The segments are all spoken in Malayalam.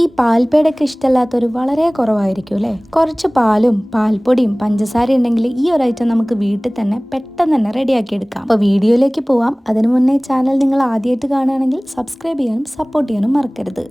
ഈ പാൽപ്പേടൊക്കെ ഇഷ്ടമല്ലാത്തൊരു വളരെ കുറവായിരിക്കും അല്ലേ? കുറച്ച് പാലും പാൽപ്പൊടിയും പഞ്ചസാരയും ഉണ്ടെങ്കിൽ ഈ ഒരു ഐറ്റം നമുക്ക് വീട്ടിൽ തന്നെ പെട്ടെന്ന് തന്നെ റെഡിയാക്കി എടുക്കാം. അപ്പോൾ വീഡിയോയിലേക്ക് പോവാം. അതിനു മുന്നേ ചാനൽ നിങ്ങൾ ആദ്യമായിട്ട് കാണുകയാണെങ്കിൽ സബ്സ്ക്രൈബ് ചെയ്യാനും സപ്പോർട്ട് ചെയ്യാനും മറക്കരുത്.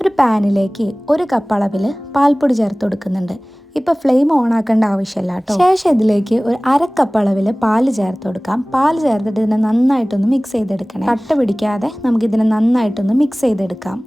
ഒരു പാനിലേക്ക് ഒരു കപ്പ് അളവിൽ പാൽപ്പൊടി ചേർത്ത് കൊടുക്കുന്നുണ്ട്. ഇപ്പോൾ ഫ്ലെയിം ഓൺ ആക്കേണ്ട ആവശ്യമില്ല കേട്ടോ. ശേഷം ഇതിലേക്ക് ഒരു അര കപ്പ് അളവിൽ പാൽ ചേർത്ത് കൊടുക്കാം. പാൽ ചേർത്തിട്ട് ഇതിനെ നന്നായിട്ടൊന്ന് മിക്സ് ചെയ്തെടുക്കണം. കട്ട പിടിക്കാതെ നമുക്ക് ഇതിനെ നന്നായിട്ടൊന്ന് മിക്സ് ചെയ്തെടുക്കാം.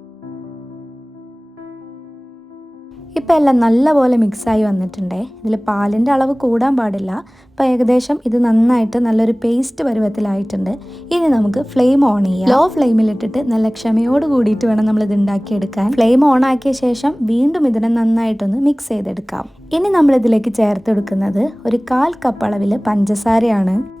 ഇപ്പം എല്ലാം നല്ലപോലെ മിക്സായി വന്നിട്ടുണ്ടേ. ഇതിൽ പാലിന്റെ അളവ് കൂടാൻ പാടില്ല. അപ്പോൾ ഏകദേശം ഇത് നന്നായിട്ട് നല്ലൊരു പേസ്റ്റ് പരുവത്തിലായിട്ടുണ്ട്. ഇനി നമുക്ക് ഫ്ലെയിം ഓൺ ചെയ്യാം. ലോ ഫ്ലെയിമിലിട്ടിട്ട് നല്ല ക്ഷമയോട് കൂടിയിട്ട് വേണം നമ്മൾ ഇത് ഉണ്ടാക്കിയെടുക്കാൻ. ഫ്ലെയിം ഓൺ ആക്കിയ ശേഷം വീണ്ടും ഇതിനെ നന്നായിട്ടൊന്ന് മിക്സ് ചെയ്തെടുക്കാം. ഇനി നമ്മൾ ഇതിലേക്ക് ചേർത്തെടുക്കുന്നത് ഒരു കാൽ കപ്പ് അളവിൽ പഞ്ചസാരയാണ്.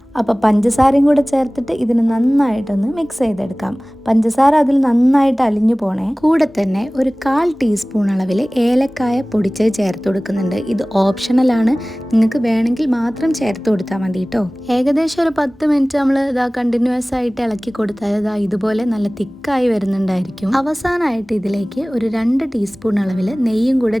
അപ്പോൾ പഞ്ചസാരയും കൂടെ ചേർത്തിട്ട് ഇതിന് നന്നായിട്ടൊന്ന് മിക്സ് ചെയ്തെടുക്കാം. പഞ്ചസാര അതിൽ നന്നായിട്ട് അലിഞ്ഞു പോണേ. കൂടെ തന്നെ ഒരു കാൽ ടീസ്പൂൺ അളവിൽ ഏലക്കായ പൊടിച്ച് ചേർത്ത് കൊടുക്കുന്നുണ്ട്. ഇത് ഓപ്ഷണലാണ് നിങ്ങൾക്ക് വേണമെങ്കിൽ മാത്രം ചേർത്ത് കൊടുത്താൽ മതി കേട്ടോ ഏകദേശം ഒരു പത്ത് മിനിറ്റ് നമ്മൾ ഇതാ കണ്ടിന്യൂസ് ആയിട്ട് ഇളക്കി കൊടുത്താൽ ഇതാ ഇതുപോലെ നല്ല തിക്കായി വരുന്നുണ്ടായിരിക്കും. അവസാനമായിട്ട് ഇതിലേക്ക് ഒരു രണ്ട് ടീസ്പൂൺ അളവിൽ നെയ്യും കൂടെ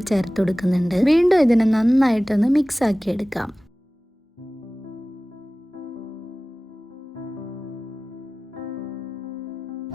ചേർത്ത് കൊടുക്കുന്നുണ്ട്. വീണ്ടും ഇതിനെ നന്നായിട്ടൊന്ന് മിക്സ് ആക്കി എടുക്കാം.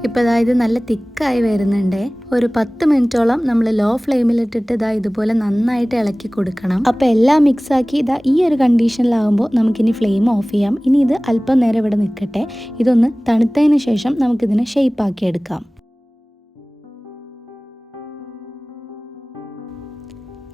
ഇപ്പോൾ ഇതാ ഇത് നല്ല തിക്കായി വരുന്നുണ്ട്. ഒരു പത്ത് മിനിറ്റോളം നമ്മൾ ലോ ഫ്ലെയിമിൽ ഇട്ടിട്ട് ഇതാ ഇതുപോലെ നന്നായിട്ട് ഇളക്കി കൊടുക്കണം. അപ്പോൾ എല്ലാം മിക്സ് ആക്കി ഇതാ ഈ ഒരു കണ്ടീഷനിലാകുമ്പോൾ നമുക്കിനി ഫ്ലെയിം ഓഫ് ചെയ്യാം. ഇനി ഇത് അല്പം നേരം ഇവിടെ നിൽക്കട്ടെ. ഇതൊന്ന് തണുത്തതിന് ശേഷം നമുക്കിതിനെ ഷേപ്പാക്കി എടുക്കാം.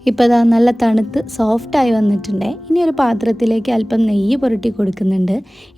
ഇപ്പോൾ ഇതാ നല്ല തണുത്ത് സോഫ്റ്റായി വന്നിട്ടുണ്ട്. ഇനി ഒരു പാത്രത്തിലേക്ക് അല്പം നെയ്യ് പുരട്ടി കൊടുക്കുന്നുണ്ട്.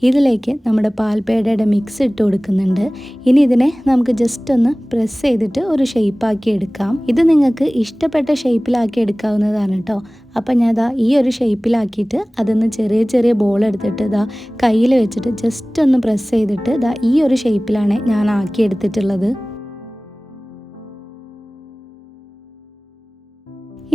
ഇതിലേക്ക് നമ്മുടെ പാൽപേടയുടെ മിക്സ് ഇട്ട് കൊടുക്കുന്നുണ്ട്. ഇനി ഇതിനെ നമുക്ക് ജസ്റ്റ് ഒന്ന് പ്രസ് ചെയ്തിട്ട് ഒരു ഷേപ്പാക്കി എടുക്കാം. ഇത് നിങ്ങൾക്ക് ഇഷ്ടപ്പെട്ട ഷേപ്പിലാക്കി എടുക്കാവുന്നതാണ് കേട്ടോ അപ്പം ഞാൻ ഇതാ ഈ ഒരു ഷേപ്പിലാക്കിയിട്ട് അതൊന്ന് ചെറിയ ചെറിയ ബോൾ എടുത്തിട്ട് ഇതാ കയ്യിൽ വെച്ചിട്ട് ജസ്റ്റ് ഒന്ന് പ്രസ് ചെയ്തിട്ട് ഇതാ ഈ ഒരു ഷേപ്പിലാണ് ഞാൻ ആക്കി എടുത്തിട്ടുള്ളത്.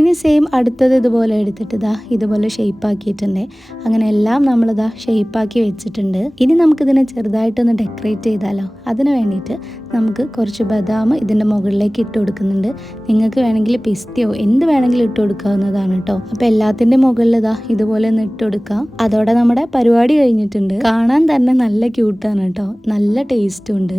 ഇനി സെയിം അടുത്തത് ഇതുപോലെ എടുത്തിട്ട് ഇതാ ഇതുപോലെ ഷേപ്പ് ആക്കിയിട്ടുണ്ട്. അങ്ങനെ എല്ലാം നമ്മളിതാ ഷേപ്പ് ആക്കി വെച്ചിട്ടുണ്ട്. ഇനി നമുക്കിതിനെ ചെറുതായിട്ടൊന്ന് ഡെക്കറേറ്റ് ചെയ്താലോ? അതിന് വേണ്ടിയിട്ട് നമുക്ക് കുറച്ച് ബദാം ഇതിന്റെ മുകളിലേക്ക് ഇട്ട് കൊടുക്കുന്നുണ്ട്. നിങ്ങൾക്ക് വേണമെങ്കിൽ പിസ്തയോ എന്ത് വേണമെങ്കിലും ഇട്ട് കൊടുക്കാവുന്നതാണ് കേട്ടോ അപ്പോൾ എല്ലാത്തിന്റെ മുകളിൽ ഇതാ ഇതുപോലെ ഒന്ന് ഇട്ട് കൊടുക്കാം. അതോടെ നമ്മുടെ പരിപാടി കഴിഞ്ഞിട്ടുണ്ട്. കാണാൻ തന്നെ നല്ല ക്യൂട്ടാണ് കേട്ടോ നല്ല ടേസ്റ്റും ഉണ്ട്.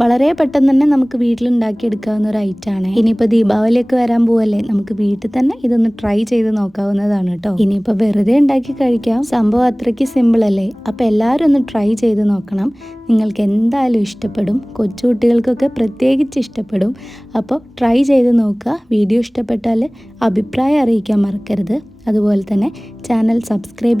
വളരെ പെട്ടെന്ന് തന്നെ നമുക്ക് വീട്ടിലുണ്ടാക്കി എടുക്കാവുന്ന ഒരു ഐറ്റാണ് ഇനിയിപ്പോൾ ദീപാവലിയൊക്കെ വരാൻ പോവല്ലേ? നമുക്ക് വീട്ടിൽ തന്നെ ഇതൊന്ന് ട്രൈ ചെയ്ത് നോക്കാവുന്നതാണ് കേട്ടോ ഇനിയിപ്പോൾ വെറുതെ ഉണ്ടാക്കി കഴിക്കാം. സംഭവം അത്രയ്ക്ക് സിമ്പിൾ അല്ലേ? അപ്പോൾ എല്ലാവരും ഒന്ന് ട്രൈ ചെയ്ത് നോക്കണം. നിങ്ങൾക്ക് എന്തായാലും ഇഷ്ടപ്പെടും. കൊച്ചുകുട്ടികൾക്കൊക്കെ പ്രത്യേകിച്ച് ഇഷ്ടപ്പെടും. അപ്പോൾ ട്രൈ ചെയ്ത് നോക്കുക. വീഡിയോ ഇഷ്ടപ്പെട്ടാൽ അഭിപ്രായം അറിയിക്കാൻ മറക്കരുത്. അതുപോലെ തന്നെ ചാനൽ സബ്സ്ക്രൈബ്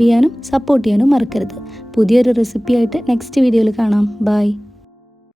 ചെയ്യാനും സപ്പോർട്ട് ചെയ്യാനും മറക്കരുത്. പുതിയൊരു റെസിപ്പിയായിട്ട് നെക്സ്റ്റ് വീഡിയോയിൽ കാണാം. ബൈ